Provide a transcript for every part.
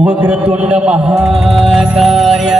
वक्रतुंड महाकार्य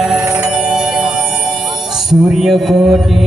सूर्यकोटी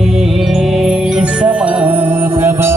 समाप्रभा।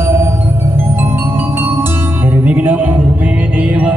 निर्विघ्न पूर्वे देवा।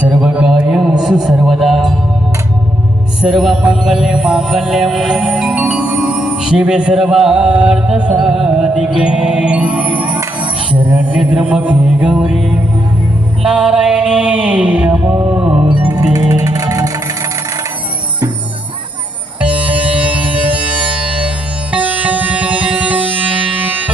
सर्व कार्यासु सर्वदा। सर्व मंगल्य मांगल्यम शिवे सर्वार्थ साधिके शरण्य गौरी। नारायणी नमो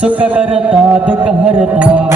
Suka karata, duka harata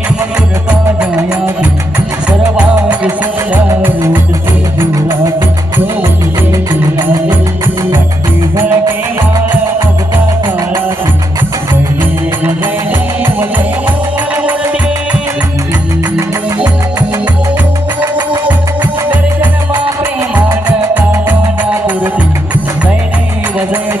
Yeah.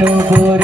生活